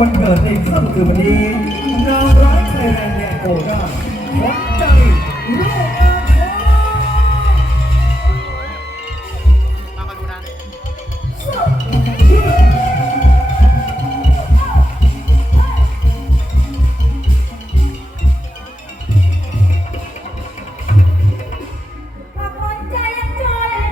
วันเกิดในค่ำคืนวันนี้ดาวร้ายไทยแรงแดนโกด้าวัใจโลก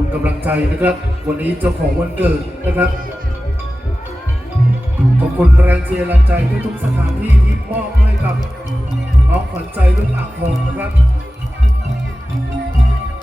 คุณกำลังใจนะครับ วันนี้เจ้าของวันเกิดนะครับ ขอบคุณแรงเชียร์แรงใจทุกสถานที่ที่มอบให้กับน้องขวัญใจลูกอักงทองนะครับ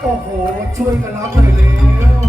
โอ้โห ช่วยกันรับหน่อยเร็ว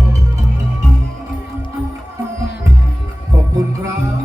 ขอบคุณครับ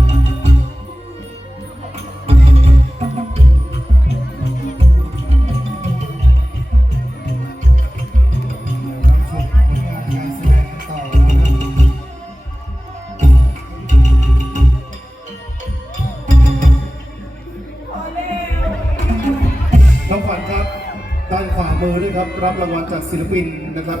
รับรางวัลจากศิลปินนะครับ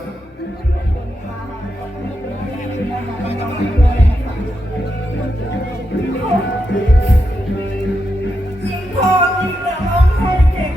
ยิงพอยิงแต่ร้องไห้เก่ง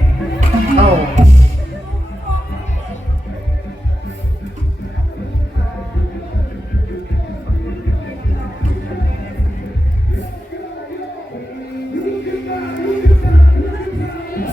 เอ้า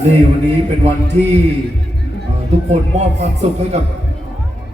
นี่วันนี้เป็นวันที่ ทุกคนมอบความสุขให้กับ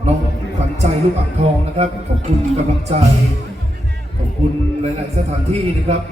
น้องขวัญใจลูกอ่างทองนะครับ ขอบคุณกำลังใจ ขอบคุณหลาย ๆ สถานที่นะครับ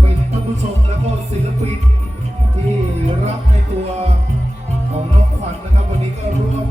เป็นท่านผู้ชมและก็ศิลปินที่รับในตัวของน้องขวัญนะครับ วันนี้ก็ร่วม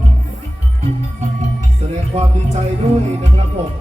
แสดงความดีใจด้วยนะครับผม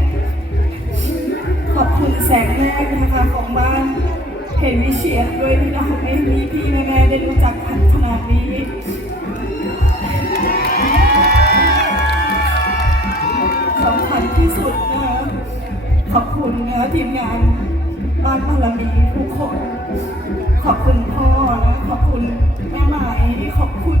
ขอบคุณพ่อนะ ขอบคุณแม่หมายขอบคุณ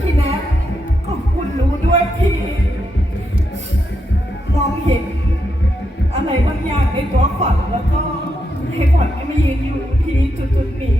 พี่แนทขอบคุณหนูด้วยที่มองเห็นอะไรบางอย่างในตัวขวัญแล้วก็ให้ขวัญไมายืนอยู่ที่จุดจุดๆนี้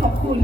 ขอบคุณ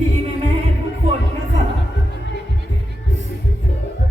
พี่ๆแม่ๆทุกคนนะคะ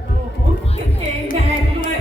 โอ้กางเกงแดงด้วย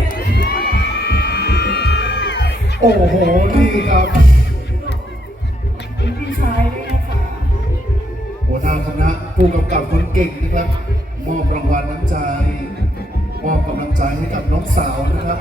โอ้โห นี่ครับ ผู้กำกับคนเก่งนะครับ มอบรางวัลน้ำใจ มอบกำลังใจให้กับน้องสาวนะครับ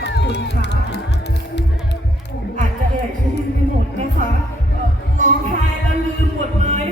ขอบคุณค่ะอาจจะเอ่ยชื่อไม่หมดนะคะร้องไห้แล้วลืมหมดเลย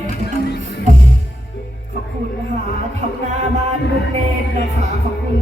ขอบคุณนะคะทำหน้าบ้านบุญเนตรนะคะ ขอบคุณ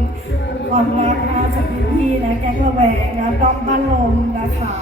ความรักนะจากพี่ๆนะแก๊งระแวงนะด้อมบ้านลมนะคะ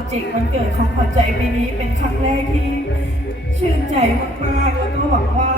รเจกต์วันเกิดของขวัญใจปีนี้เป็นครั้งแรกที่ชื่นใจมากๆ แล้วก็หวังว่า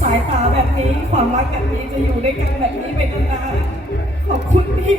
สายตาแบบนี้ความรักแบบนี้จะอยู่ด้วยกันแบบนี้ไปนานๆขอบคุณที่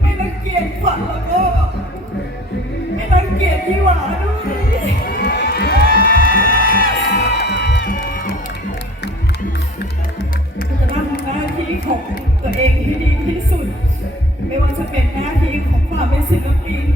ไม่รังเกียจขวัญแล้วก็ไม่รังเกียจพี่หวาด้วยจะทำหน้าที่ของตัวเองที่ดีที่สุด ไม่ว่าจะเป็นหน้าที่ของ Thank you.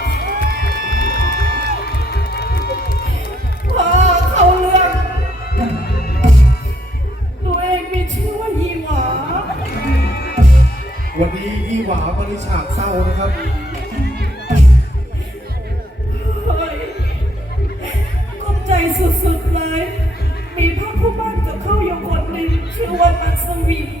ตัวมัสวิน